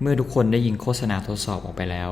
เมื่อทุกคนได้ยิงโฆษณาทดสอบออกไปแล้ว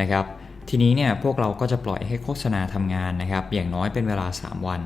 นะครับ ทีนี้เนี่ยพวกเราก็จะปล่อยให้โฆษณาทำงานนะครับ อย่างน้อยเป็นเวลา 3 วัน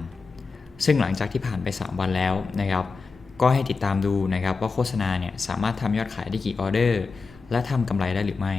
ซึ่งหลังจากที่ผ่านไป 3 วันแล้วนะครับ ก็ให้ติดตามดูนะครับว่าโฆษณาเนี่ยสามารถทำยอดขายได้กี่ออเดอร์ และทำกำไรได้หรือไม่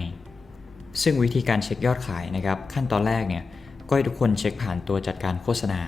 ซึ่งวิธีการเช็คยอดขายนะครับ ขั้นตอนแรกเนี่ยก็ให้ทุกคนเช็คผ่านตัวจัดการโฆษณา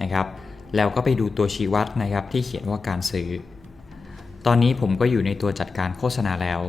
นะครับแล้วก็ไปดูตัวชี้วัดนะครับที่เขียนว่าการซื้อ ตอนนี้ผมก็อยู่ในตัวจัดการโฆษณาแล้ว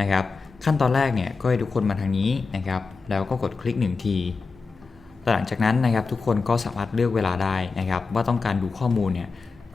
นะครับ ขั้นตอนแรกเนี่ยก็ให้ทุกคนมาทางนี้นะครับ แล้วก็กดคลิกหนึ่งทีหลังจากนั้นนะครับทุกคนก็สามารถเลือกเวลาได้นะครับ ว่าต้องการดูข้อมูลเนี่ย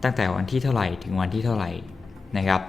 ตั้งแต่วันที่เท่าไหร่ถึงวันที่เท่าไหร่นะครับ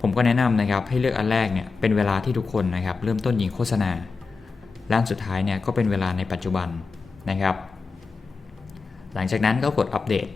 ผมก็แนะนำนะครับให้เลือกอันแรกเนี่ยเป็นเวลาที่ทุกคนนะครับ เริ่มต้นยิงโฆษณาและอันสุดท้ายเนี่ยก็เป็นเวลาในปัจจุบันนะครับ หลังจากนั้นก็กดอัปเดต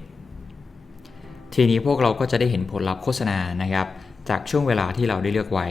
ทีนี้พวกเราก็จะได้เห็นผลลัพธ์โฆษณานะครับ จากช่วงเวลาที่เราได้เลือกไว้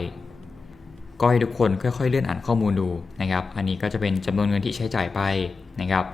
ก็ให้ทุกคนค่อยๆเลื่อนอ่านข้อมูลดูนะครับ อันนี้ก็จะเป็นจำนวนเงินที่ใช้จ่ายไปนะครับ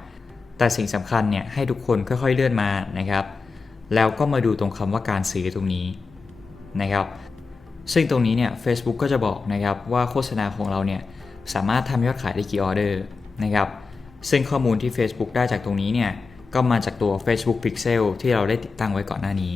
แต่สิ่งสำคัญเนี่ยให้ทุกคนค่อยๆเลื่อนมานะครับ แล้วก็มาดูตรงคำว่าการซื้อตรงนี้นะครับ ซึ่งตรงนี้เนี่ย Facebook ก็จะบอกนะครับว่าโฆษณาของเราเนี่ยสามารถทำยอดขายได้กี่ออเดอร์นะครับ ซึ่งข้อมูลที่ Facebook ได้จากตรงนี้เนี่ยก็มาจากตัว Facebook Pixel ที่เราได้ติดตั้งไว้ก่อนหน้านี้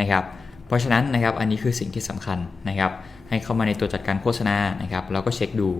นะครับ เพราะฉะนั้นนะครับอันนี้คือสิ่งที่สำคัญนะครับให้เข้ามาในตัวจัดการโฆษณานะครับแล้วก็เช็คดู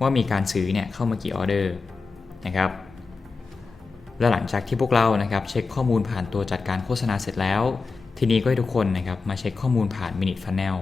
ว่ามีการซื้อเนี่ยเข้ามากี่ออเดอร์นะครับและหลังจากที่พวกเรานะครับเช็คข้อมูลผ่านตัวจัดการโฆษณาเสร็จแล้ว ทีนี้ก็ให้ทุกคนนะครับมาเช็คข้อมูลผ่าน Minute Funnel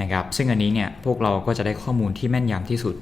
นะครับซึ่งอันนี้เนี่ยพวกเราก็จะได้ข้อมูลที่แม่นยำที่สุด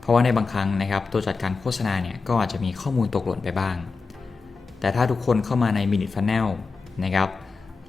เพราะว่าในบางครั้งนะครับตัวจัดการโฆษณาเนี่ยก็อาจจะมีข้อมูลตกหล่นไปบ้าง แต่ถ้าทุกคนเข้ามาใน Minute Funnel นะครับ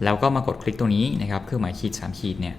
แล้วก็มากดคลิกตรงนี้นะครับเครื่องหมายขีด3ขีดเนี่ย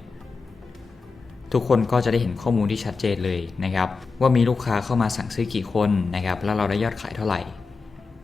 ทุกคนก็จะได้เห็นข้อมูลที่ชัดเจนเลยนะครับ ว่ามีลูกค้าเข้ามาสั่งซื้อกี่คนนะครับ แล้วเราได้ยอดขายเท่าไหร่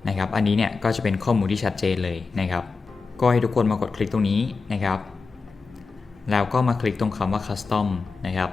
นะครับ อันนี้เนี่ยก็จะเป็นข้อมูลที่ชัดเจนเลยนะครับ ก็ให้ทุกคนมากดคลิกตรงนี้นะครับ แล้วก็มาคลิกตรงคำว่า Custom นะครับ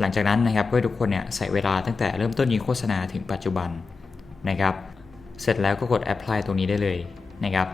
หลังจากนั้นนะครับก็ให้ทุกคนเนี่ยใส่เวลาตั้งแต่เริ่มต้นยิงโฆษณาถึงปัจจุบันนะครับ เสร็จแล้วก็กด apply ตรงนี้ได้เลยนะครับ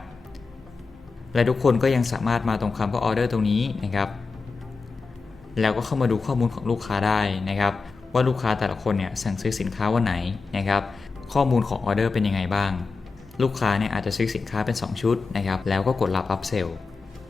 และทุกคนก็ยังสามารถมาตรงคำว่า order ตรงนี้นะครับ แล้วก็เข้ามาดูข้อมูลของลูกค้าได้นะครับ ว่าลูกค้าแต่ละคนเนี่ยสั่งซื้อสินค้าวันไหนนะครับ ข้อมูลของออเดอร์เป็นยังไงบ้าง ลูกค้าเนี่ยอาจจะซื้อสินค้าเป็น 2 ชุดนะครับ แล้วก็กดรับอัพเซล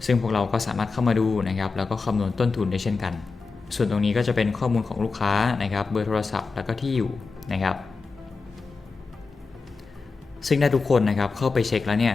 ซึ่งพวกเราก็สามารถเข้ามาดูนะครับ แล้วก็คำนวณต้นทุนได้เช่นกัน ส่วนตรงนี้ก็จะเป็นข้อมูลของลูกค้านะครับ เบอร์โทรศัพท์แล้วก็ที่อยู่นะครับ ซึ่งถ้าทุกคนนะครับเข้าไปเช็คแล้วเนี่ย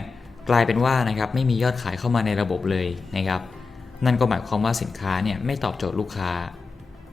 กลายเป็นว่านะครับไม่มียอดขายเข้ามาในระบบเลยนะครับ นั่นก็หมายความว่าสินค้าเนี่ยไม่ตอบโจทย์ลูกค้า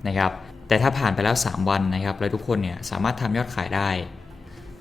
นะครับ แต่ถ้าผ่านไปแล้ว 3 วันนะครับแล้วทุกคนเนี่ยสามารถทำยอดขายได้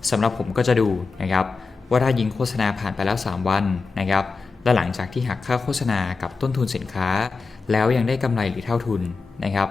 สำหรับผมก็จะดูนะครับ ว่าถ้ายิงโฆษณาผ่านไปแล้ว 3 วันนะครับและหลังจากที่หักค่าโฆษณากับต้นทุนสินค้า แล้วยังได้กำไรหรือเท่าทุนนะครับ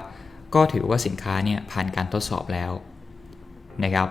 ก็ถือว่าสินค้าเนี่ยผ่านการทดสอบแล้วนะครับ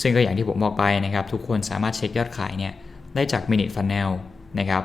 ซึ่งก็อย่างที่ผมบอกไปนะครับ ทุกคนสามารถเช็คยอดขายเนี่ย ได้จาก Minute Funnel นะครับ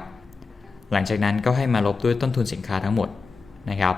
หลังจากนั้นก็ให้มาลบด้วยต้นทุนสินค้าทั้งหมดนะครับ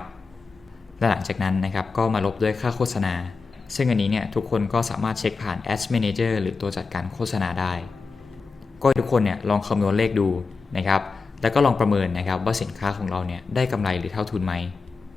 และหลังจากนั้นนะครับก็มาลบด้วยค่าโฆษณา ซึ่งอันนี้เนี่ยทุกคนก็สามารถเช็คผ่าน Ads Manager หรือตัวจัดการโฆษณาได้ ก็ทุกคนเนี่ยลองคำนวณเลขดูนะครับ แล้วก็ลองประเมินนะครับว่าสินค้าของเราเนี่ยได้กำไรหรือเท่าทุนไหม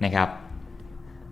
นะครับ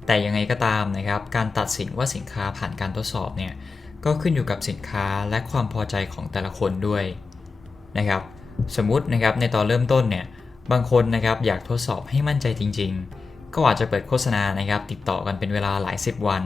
แต่ยังไงก็ตามนะครับ การตัดสินว่าสินค้าผ่านการทดสอบเนี่ยก็ขึ้นอยู่กับสินค้าและความพอใจของแต่ละคนด้วย นะครับ สมมตินะครับในตอนเริ่มต้นเนี่ยบางคนนะครับอยากทดสอบให้มั่นใจจริง ๆ ก็อาจจะเปิดโฆษณานะครับ ติดต่อกันเป็นเวลาหลายสิบวัน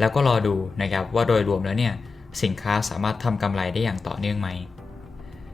แล้วก็รอดูนะครับว่าโดยรวมแล้วเนี่ยสินค้าสามารถทำกำไรได้อย่างต่อเนื่องไหม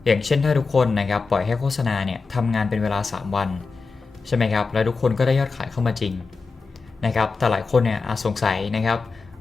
อย่างเช่นถ้าทุกคนนะครับปล่อยให้โฆษณาเนี่ยทำงานเป็นเวลา 3 วันใช่ไหมครับแล้วทุกคนก็ได้ยอดขายเข้ามาจริงนะครับแต่หลายคนเนี่ยอาจสงสัยนะครับ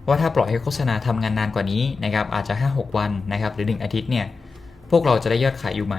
ว่าถ้าปล่อยให้โฆษณาทำงานนานกว่านี้นะครับอาจจะ 5-6 วันนะครับหรือ 1 อาทิตย์เนี่ย พวกเราจะได้ยอดขายอยู่ไหม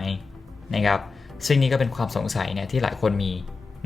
นะครับ ซึ่งนี่ก็เป็นความสงสัยเนี่ยที่หลายคนมี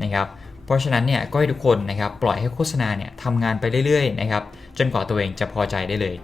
นะครับ เพราะฉะนั้นเนี่ยก็ให้ทุกคนนะครับปล่อยให้โฆษณาเนี่ยทำงานไปเรื่อยๆนะครับจนกว่าตัวเองจะพอใจได้เลย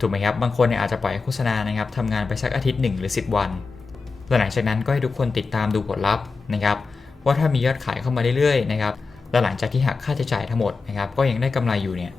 ถูกไหมครับ บางคนเนี่ยอาจจะปล่อยให้โฆษณานะครับทำงานไปสักอาทิตย์ 1 หรือ 10 วันหลังจากนั้นก็ให้ทุกคนติดตามดูผลลัพธ์นะครับว่าถ้ามียอดขายเข้ามาเรื่อยๆนะครับและหลังจากที่หักค่าใช้จ่ายทั้งหมดนะครับก็ยังได้กำไรอยู่เนี่ย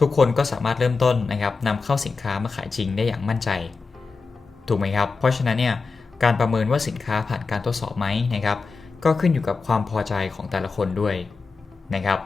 ทุกคนก็สามารถเริ่มต้นนะครับนำเข้าสินค้ามาขายจริงได้อย่างมั่นใจ ถูกไหมครับ เพราะฉะนั้นเนี่ยการประเมินว่าสินค้าผ่านการทดสอบไหมนะครับ ก็ขึ้นอยู่กับความพอใจของแต่ละคนด้วยนะครับ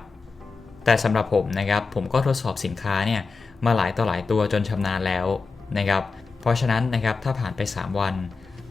แต่สำหรับผมนะครับผมก็ทดสอบสินค้าเนี่ยมาหลายต่อหลายตัวจนชำนาญแล้วนะครับ เพราะฉะนั้นนะครับถ้าผ่านไป 3 วัน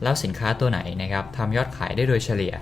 แล้วสินค้าตัวไหนนะครับทำยอดขายได้โดยเฉลี่ย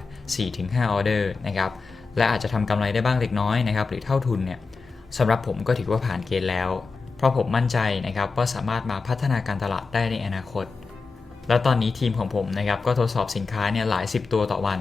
4-5 ออเดอร์นะครับและอาจจะทำกำไรได้บ้างเล็กน้อยนะครับหรือเท่าทุนเนี่ยสำหรับผมก็ถือว่าผ่านเกณฑ์แล้ว เพราะผมมั่นใจนะครับว่าสามารถมาพัฒนาการตลาดได้ในอนาคต แล้วตอนนี้ทีมของผมนะครับก็ทดสอบสินค้าเนี่ยหลาย 10 ตัวต่อวัน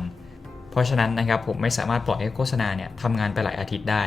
เพราะฉะนั้นนะครับผมไม่สามารถปล่อยให้โฆษณาเนี่ยทำงานไปหลายอาทิตย์ได้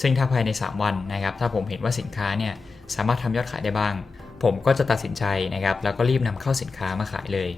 ซึ่งถ้าภายใน 3 วันนะครับถ้าผมเห็นว่าสินค้าเนี่ยสามารถทำยอดขายได้บ้าง ผมก็จะตัดสินใจนะครับแล้วก็รีบนำเข้าสินค้ามาขายเลย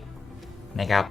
นะครับ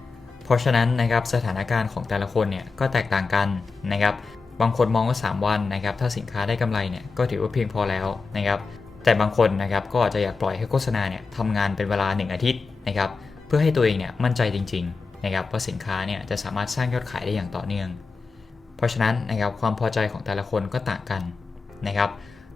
เพราะฉะนั้นนะครับสถานการณ์ของแต่ละคนเนี่ยก็แตกต่างกันนะครับบางคนมองว่า 3 วันนะครับถ้าสินค้าได้กำไรเนี่ยก็ถือว่าเพียงพอแล้วนะครับแต่บางคนนะครับก็อาจจะอยากปล่อยให้โฆษณาเนี่ยทำงานเป็นเวลา 1 อาทิตย์ นะครับเพื่อให้ตัวเองเนี่ยมั่นใจจริงๆนะครับว่าสินค้าเนี่ยจะสามารถสร้างยอดขายได้อย่างต่อเนื่อง เพราะฉะนั้นนะครับความพอใจของแต่ละคนก็ต่างกันนะครับ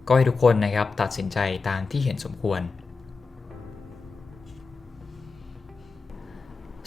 ก็ให้ทุกคนนะครับตัดสินใจตามที่เห็นสมควร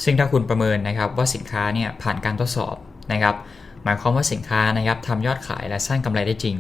ซึ่งถ้าคุณประเมินนะครับว่าสินค้าเนี่ยผ่านการทดสอบนะครับ หมายความว่าสินค้านะครับทำยอดขายและสร้างกำไรได้จริง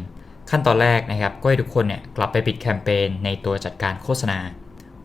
ขั้นตอนแรกนะครับก็ให้ทุกคนเนี่ยกลับไปปิดแคมเปญในตัวจัดการโฆษณา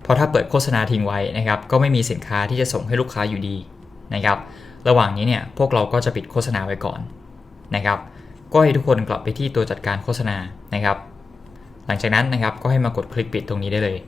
เพราะถ้าเปิดโฆษณาทิ้งไว้นะครับ ก็ไม่มีสินค้าที่จะส่งให้ลูกค้าอยู่ดีนะครับ ระหว่างนี้เนี่ยพวกเราก็จะปิดโฆษณาไว้ก่อนนะครับ ก็ให้ทุกคนกลับไปที่ตัวจัดการโฆษณานะครับ หลังจากนั้นนะครับก็ให้มากดคลิกปิดตรงนี้ได้เลย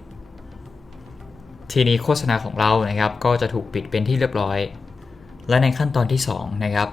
ทีนี้โฆษณาของเรานะครับ ก็จะถูกปิดเป็นที่เรียบร้อย และในขั้นตอนที่2นะครับ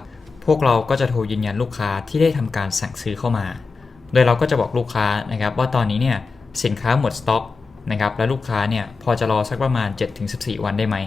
พวกเราก็จะโทรยืนยันลูกค้าที่ได้ทำการสั่งซื้อเข้ามา โดยเราก็จะบอกลูกค้านะครับว่าตอนนี้เนี่ยสินค้าหมดสต็อก นะครับและลูกค้าเนี่ยพอจะรอสักประมาณ 7-14 วันได้ไหม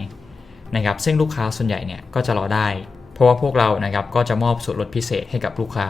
นะครับซึ่งลูกค้าส่วนใหญ่เนี่ยก็จะรอได้ เพราะว่าพวกเรานะครับก็จะมอบส่วนลดพิเศษให้กับลูกค้า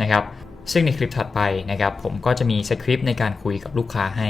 นะครับซึ่งในคลิปถัดไปนะครับผมก็จะมีสคริปต์ในการคุยกับลูกค้าให้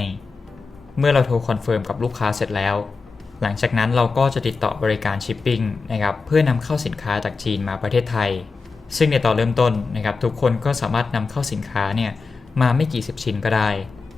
เมื่อเราโทรคอนเฟิร์มกับลูกค้าเสร็จแล้ว หลังจากนั้นเราก็จะติดต่อบริการชิปปิ้งนะครับเพื่อนำเข้าสินค้าจากจีนมาประเทศไทย ซึ่งในตอนเริ่มต้นนะครับทุกคนก็สามารถนำเข้าสินค้าเนี่ยมาไม่กี่สิบชิ้นก็ได้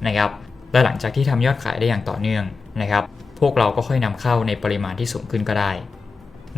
นะครับ และหลังจากที่ทำยอดขายได้อย่างต่อเนื่องนะครับ พวกเราก็ค่อยนำเข้าในปริมาณที่สูงขึ้นก็ได้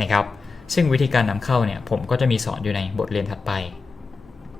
นะครับ ซึ่งวิธีการนำเข้าเนี่ยผมก็จะมีสอนอยู่ในบทเรียนถัดไป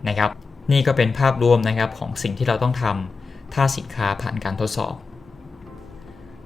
นะครับ นี่ก็เป็นภาพรวมนะครับของสิ่งที่เราต้องทำถ้าสินค้าผ่านการทดสอบ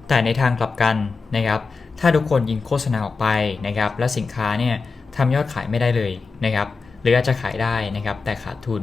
แต่ในทางกลับกันนะครับ ถ้าทุกคนยิงโฆษณาออกไปนะครับ และสินค้าเนี่ยทำยอดขายไม่ได้เลยนะครับหรืออาจจะขายได้นะครับแต่ขาดทุน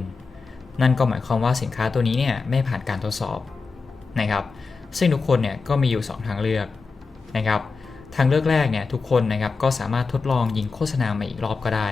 นั่นก็หมายความว่าสินค้าตัวนี้เนี่ยไม่ผ่านการทดสอบ นะครับ ซึ่งทุกคนเนี่ยก็มีอยู่ 2 ทางเลือกนะครับ ทางเลือกแรกเนี่ยทุกคนนะครับก็สามารถทดลองยิงโฆษณาใหม่อีกรอบก็ได้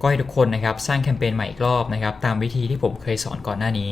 ก็ให้ทุกคนนะครับสร้างแคมเปญใหม่อีกรอบนะครับตามวิธีที่ผมเคยสอนก่อนหน้านี้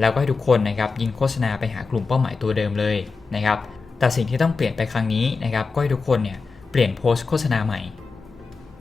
แล้วก็ให้ทุกคนนะครับยิงโฆษณาไปหากลุ่มเป้าหมายตัวเดิมเลยนะครับ แต่สิ่งที่ต้องเปลี่ยนไปครั้งนี้นะครับก็ให้ทุกคนเนี่ยเปลี่ยนโพสต์โฆษณาใหม่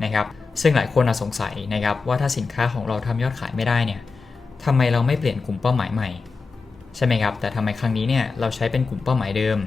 นะครับซึ่งหลายคนอาจสงสัยนะครับว่าถ้าสินค้าของเราทำยอดขายไม่ได้เนี่ยทำไมเราไม่เปลี่ยนกลุ่มเป้าหมายใหม่ ใช่ไหมครับ แต่ทำไมครั้งนี้เนี่ยเราใช้เป็นกลุ่มเป้าหมายเดิม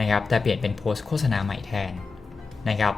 นะครับ แต่เปลี่ยนเป็นโพสต์โฆษณาใหม่แทนนะครับ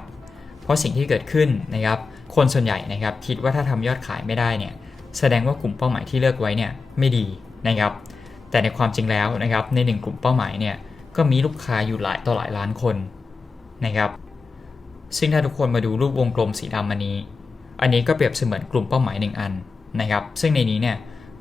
เพราะสิ่งที่เกิดขึ้นนะครับ คนส่วนใหญ่นะครับคิดว่าถ้าทำยอดขายไม่ได้เนี่ย แสดงว่ากลุ่มเป้าหมายที่เลือกไว้เนี่ยไม่ดีนะครับ แต่ในความจริงแล้วนะครับในหนึ่งกลุ่มเป้าหมายเนี่ยก็มีลูกค้าอยู่หลายต่อหลายล้านคนนะครับ ซึ่งถ้าทุกคนมาดูรูปวงกลมสีดำอันนี้ อันนี้ก็เปรียบเสมือนกลุ่มเป้าหมายหนึ่งอันนะครับ ซึ่งในนี้เนี่ย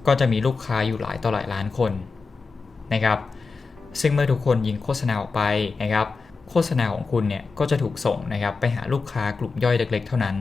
ก็จะมีลูกค้าอยู่หลายต่อหลายล้านคน นะครับ ซึ่งเมื่อทุกคนยิงโฆษณาออกไปนะครับ โฆษณาของคุณเนี่ยก็จะถูกส่งนะครับไปหาลูกค้ากลุ่มย่อยเล็กๆ เท่านั้น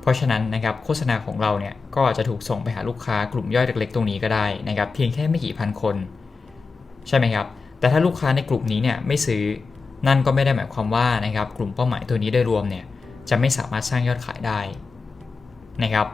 เพราะฉะนั้นนะครับโฆษณาของเราเนี่ยก็อาจจะถูกส่งไปหาลูกค้ากลุ่มย่อยเล็กๆ ตรงนี้ก็ได้นะครับ เพียงแค่ไม่กี่พันคน ใช่ไหมครับ แต่ถ้าลูกค้าในกลุ่มนี้เนี่ยไม่ซื้อนั่นก็ไม่ได้หมายความว่านะครับกลุ่มเป้าหมายตัวนี้โดยรวมเนี่ยจะไม่สามารถสร้างยอดขายได้นะครับ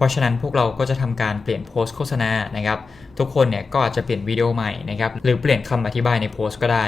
เพราะฉะนั้นพวกเราก็จะทำการเปลี่ยนโพสต์โฆษณานะครับ ทุกคนเนี่ยก็อาจจะเปลี่ยนวิดีโอใหม่นะครับหรือเปลี่ยนคำอธิบายในโพสต์ก็ได้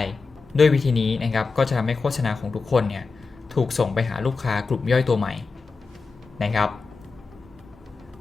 ด้วยวิธีนี้นะครับก็จะทำให้โฆษณาของทุกคนเนี่ยถูกส่งไปหาลูกค้ากลุ่มย่อยตัวใหม่นะครับ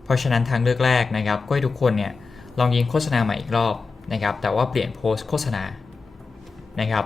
เพราะฉะนั้นทางเลือกแรกนะครับ ก็ให้ทุกคนเนี่ยลองยิงโฆษณาใหม่อีกรอบนะครับ แต่ว่าเปลี่ยนโพสต์โฆษณานะครับ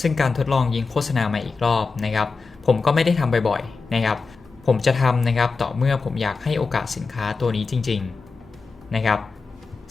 ซึ่งการทดลองยิงโฆษณาใหม่อีกรอบนะครับ ผมก็ไม่ได้ทำบ่อยๆนะครับ ผมจะทำนะครับต่อเมื่อผมอยากให้โอกาสสินค้าตัวนี้จริง ๆนะครับ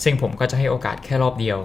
ซึ่งผมก็จะให้โอกาสแค่รอบเดียว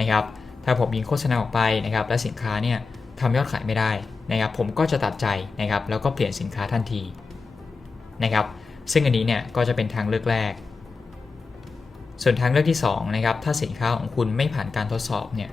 นะครับ ถ้าผมยิงโฆษณาออกไปนะครับ และสินค้าเนี่ยทำยอดขายไม่ได้นะครับ ผมก็จะตัดใจนะครับแล้วก็เปลี่ยนสินค้าทันทีนะครับ ซึ่งอันนี้เนี่ยก็จะเป็นทางเลือกแรก ส่วนทางเลือกที่2นะครับถ้าสินค้าของคุณไม่ผ่านการทดสอบเนี่ย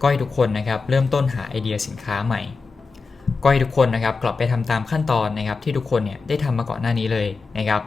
ก็ให้ทุกคนนะครับเริ่มต้นหาไอเดียสินค้าใหม่ ก็ให้ทุกคนนะครับกลับไปทำตามขั้นตอนนะครับที่ทุกคนเนี่ยได้ทำมาก่อนหน้านี้เลยนะครับ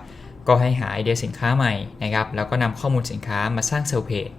ก็ให้หาไอเดียสินค้าใหม่นะครับแล้วก็นำข้อมูลสินค้ามาสร้างเซลล์เพจ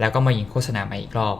แล้วก็มายิงโฆษณาใหม่อีกรอบ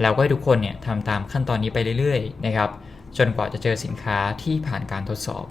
แล้วก็ให้ทุกคนเนี่ยทำตามขั้นตอนนี้ไปเรื่อยๆนะครับจนกว่าจะเจอสินค้าที่ผ่านการทดสอบ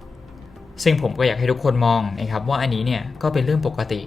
ซึ่งผมก็อยากให้ทุกคนมองนะครับว่าอันนี้เนี่ยก็เป็นเรื่องปกติ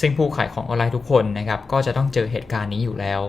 ซึ่งผู้ขายของออนไลน์ทุกคนนะครับก็จะต้องเจอเหตุการณ์นี้อยู่แล้ว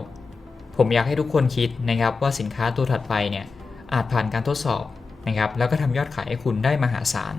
ผมอยากให้ทุกคนคิดนะครับว่าสินค้าตัวถัดไปเนี่ย อาจผ่านการทดสอบนะครับแล้วก็ทำยอดขายให้คุณได้มหาศาล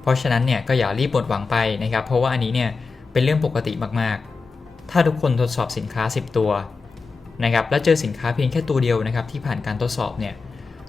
เพราะฉะนั้นเนี่ยก็อย่ารีบหมดหวังไปนะครับ เพราะว่าอันนี้เนี่ยเป็นเรื่องปกติมากๆ ถ้าทุกคนทดสอบสินค้า 10 ตัวนะครับแล้วเจอสินค้าเพียงแค่ตัวเดียวนะครับที่ผ่านการทดสอบเนี่ย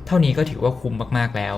เท่านี้ก็ถือว่าคุ้มมากๆแล้ว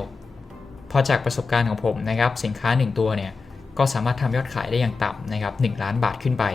พอจากประสบการณ์ของผมนะครับสินค้า 1 ตัวเนี่ยก็สามารถทำยอดขายได้อย่างต่ำนะครับ1ล้านบาทขึ้นไป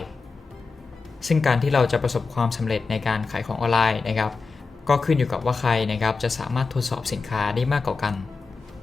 ซึ่งการที่เราจะประสบความสำเร็จในการขายของออนไลน์นะครับ ก็ขึ้นอยู่กับว่าใครนะครับจะสามารถทดสอบสินค้าได้มากกว่ากัน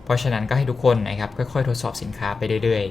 เพราะฉะนั้นก็ให้ทุกคนนะครับค่อยๆทดสอบสินค้าไปเรื่อย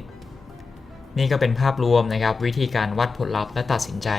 ๆ นี่ก็เป็นภาพรวมนะครับวิธีการวัดผลลัพธ์และตัดสินใจ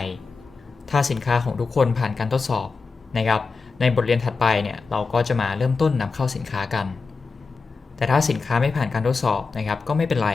ถ้าสินค้าของทุกคนผ่านการทดสอบนะครับในบทเรียนถัดไปเนี่ยเราก็จะมาเริ่มต้นนำเข้าสินค้ากัน แต่ถ้าสินค้าไม่ผ่านการทดสอบนะครับก็ไม่เป็นไร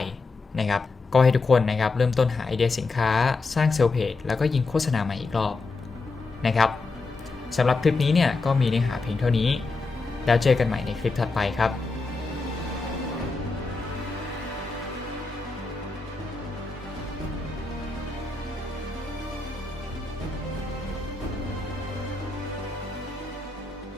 นะครับก็ให้ทุกคนนะครับเริ่มต้นหาไอเดียสินค้า สร้างเซลล์เพจแล้วก็ยิงโฆษณาใหม่อีกรอบนะครับ สำหรับคลิปนี้เนี่ยก็มีเนื้อหาเพียงเท่านี้ แล้วเจอกันใหม่ในคลิปถัดไปครับ